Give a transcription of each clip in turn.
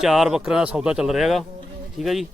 ਚਾਰ ਬੱਕਰਾਂ ਦਾ ਸੌਦਾ ਚੱਲ ਰਿਹਾ ਹੈਗਾ। ਠੀਕ ਹੈ ਜੀ।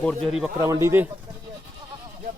ਬੁਰਜ ਹਰੀ ਬੱਕਰਾ ਮੰਡੀ ਤੇ।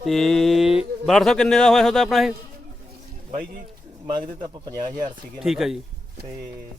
ਤੇ ਬਾੜ ਸਾਹਿਬ ਕਿੰਨੇ ਦਾ ਹੋਇਆ ਸੌਦਾ ਆਪਣਾ ਇਹ? ਬਾਈ ਜੀ ਮੰਗਦੇ ਤਾਂ ਆਪਾਂ 50000 ਸੀਗੇ ਠੀਕ ਹੈ ਜੀ। ਤੇ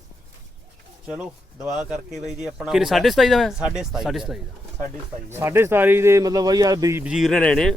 ਚਲੋ ਦੁਆ ਕਰਕੇ ਬਾਈ ਜੀ ਆਪਣਾ ਕਿੰਨੇ 27.5 ਦਾ ਹੋਇਆ? ਸਾਢੇ 27 ਸਾਢੇ ਸਤਾਈ ਦਾ। ਸਾਢੇ 27 ਸਾਢੇ 27 ਦੇ ਮਤਲਬ ਬਾਈ ਆ ਵਜ਼ੀਰ ਨੇ ਲੈਣੇ।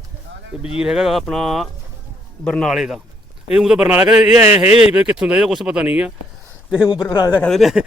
ਤੇ ਵਜ਼ੀਰ ਹੈਗਾ ਆਪਣਾ ਬਰਨਾਲੇ ਦਾ। ਇਹ ਉਹ ਤਾਂ ਬਰਨਾਲਾ ਕਹਿੰਦੇ ਇਹ ਹੈ ਹੈ ਕਿੱਥੋਂ ਦਾ ਇਹਦਾ ਕੁਝ ਪਤਾ ਨਹੀਂ ਆ। ਤੇ ਉਹ ਬਰਨਾਲੇ ਦਾ ਕਹਿੰਦੇ ਨੇ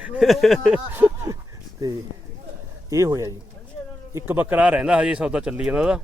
ਤੇ ਇਹ ਹੋਇਆ ਜੀ। ਇੱਕ ਬੱਕਰਾ ਰਹਿੰਦਾ ਹਜੇ ਸੌਦਾ ਚੱਲੀ ਜਾਂਦਾ ਦਾ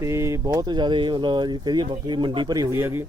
ਤੇ ਬਹੁਤ ਜ਼ਿਆਦਾ ਮਤਲਬ ਜੀ ਕਹੀਏ ਬੱਕਰੀ ਮੰਡੀ ਭਰੀ ਹੋਈ ਹੈਗੀ।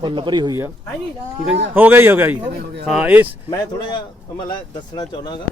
ਫੁੱਲ ਭਰੀ ਹੋਈ ਆ। ਠੀਕ ਹੈ ਜੀ? ਹੋ ਗਿਆ ਜੀ, ਹੋ ਗਿਆ ਜੀ। ਹਾਂ, ਇਸ ਮੈਂ ਥੋੜਾ ਜਿਹਾ ਮਤਲਬ ਦੱਸਣਾ ਚਾਹਨਾਗਾ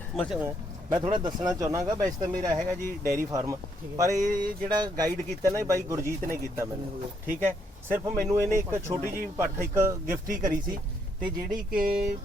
ਮੈਂ ਥੋੜਾ ਦੱਸਣਾ ਚਾਹਨਾਗਾ, ਵੈਸੇ ਤਾਂ ਮੇਰਾ ਹੈਗਾ ਜੀ ਡੇਰੀ ਫਾਰਮ। ਪਰ ਇਹ ਜਿਹੜਾ ਗਾਈਡ ਕੀਤਾ ਨਾ ਬਾਈ ਗੁਰਜੀਤ ਨੇ ਕੀਤਾ ਮੈਨੂੰ। ਠੀਕ ਹੈ? ਸਿਰਫ ਮੈਨੂੰ ਇਹਨੇ ਇੱਕ ਛੋਟੀ ਜੀ ਪੱਠ, ਇੱਕ ਗਿਫਟ ਹੀ ਕਰੀ ਸੀ। ਤੇ ਜਿਹੜੀ ਕਿ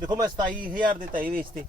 ਦੇਖੋ ਮੈਂ 27000 ਦੇ ਤਏ ਵੇਚਤੇ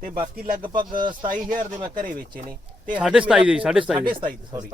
ਤੇ ਬਾਕੀ ਲਗਭਗ 27000 ਦੇ ਮੈਂ ਘਰੇ ਵੇਚੇ ਨੇ ਤੇ ਸਾਢੇ ਸਤਾਈ ਦੇ ਜੀ, ਸਾਢੇ ਸਤਾਈ ਦੇ। 27 ਸੌਰੀ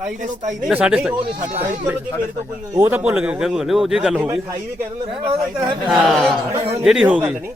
ਨਹੀਂ, ਸਾਢੇ ਸਤਾਈ। ਉਹ ਨਹੀਂ ਸਾਢੇ ਸਤਾਈ ਚਲੋ ਜੇ ਮੇਰੇ ਤੋਂ ਕੋਈ ਉਹ ਤਾਂ ਭੁੱਲ ਗਏ ਕਹਿੰਦੇ ਉਹ ਜੀ ਗੱਲ ਹੋ ਗਈ। ਮੈਂ ਖਾਈ ਵੀ ਕਹਿ ਦਿੰਦਾ ਫਿਰ ਮੈਂ ਖਾਈ ਵੀ ਹਾਂ ਜਿਹੜੀ ਹੋ ਗਈ।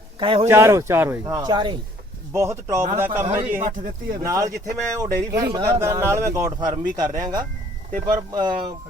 ਚਾਰ ਹੋ ਚਾਰ ਹੋਏ। ਹਾਂ। ਚਾਰੇ। ਬਹੁਤ ਟੌਪ ਦਾ ਕੰਮ ਹੈ ਜੀ ਇਹ। ਨਾਲ ਜਿੱਥੇ ਮੈਂ ਉਹ ਡੇਰੀ ਫਾਰਮ ਕਰਦਾ ਨਾਲ ਮੈਂ ਗੌਡ ਫਾਰਮ ਵੀ ਕਰ ਰਿਹਾਗਾ। ਤੇ ਪਰ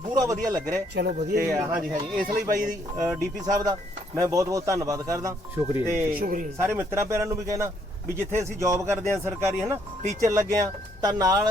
ਪੂਰਾ ਵਧੀਆ ਲੱਗ ਰਿਹਾ ਚਲੋ ਵਧੀਆ ਤੇ ਹਾਂਜੀ ਹਾਂਜੀ। ਇਸ ਲਈ ਬਾਈ ਦੀ ਡੀਪੀ ਸਾਹਿਬ ਦਾ ਮੈਂ ਬਹੁਤ ਬਹੁਤ ਧੰਨਵਾਦ ਕਰਦਾ। ਸ਼ੁਕਰੀਆ ਤੇ ਸਾਰੇ ਮਿੱਤਰਾਂ ਪਿਆਰਾਂ ਨੂੰ ਵੀ ਕਹਿਣਾ ਵੀ ਜਿੱਥੇ ਅਸੀਂ ਜੌਬ ਕਰਦੇ ਹਾਂ ਸਰਕਾਰੀ ਹਨਾ ਟੀਚਰ ਲੱਗੇ ਆ ਤਾਂ ਨਾਲ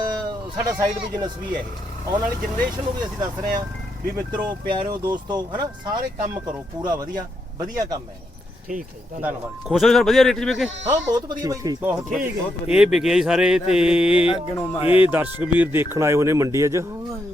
ਸਾਡਾ ਸਾਈਡ ਬਿਜ਼ਨਸ ਵੀ ਹੈ ਇਹ। ਆਉਣ ਵਾਲੀ ਜਨਰੇਸ਼ਨ ਨੂੰ ਵੀ ਅਸੀਂ ਦੱਸ ਰਹੇ ਹਾਂ ਵੀ ਮਿੱਤਰੋ ਪਿਆਰਿਓ ਦੋਸਤੋ ਹਨਾ ਸਾਰੇ ਕੰਮ ਕਰੋ ਪੂਰਾ ਵਧੀਆ ਵਧੀਆ ਕੰਮ ਹੈ ਠੀਕ ਹੈ। ਧੰਨਵਾਦ। ਖੁਸ਼ ਹੋ ਸਰ? ਵਧੀਆ ਰੇਟ 'ਚ ਵਿਕੇ? ਹਾਂ ਬਹੁਤ ਵਧੀਆ ਬਾਈ ਬਹੁਤ ਵਧੀਆ ਬਹੁਤ ਵਧੀਆ। ਇਹ ਵਿਕਿਆ ਜੀ ਸਾਰੇ ਤੇ ਇਹ ਦਰਸ਼ਕ ਵੀਰ ਦੇਖਣ ਆਏ ਹੋਏ ਨੇ ਮੰਡੀ ਅੱਜ।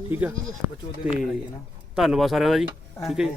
ਠੀਕ ਆ ਤੇ ਧੰਨਵਾਦ ਸਾਰਿਆਂ ਦਾ ਜੀ ਠੀਕ ਹੈ ਜੀ।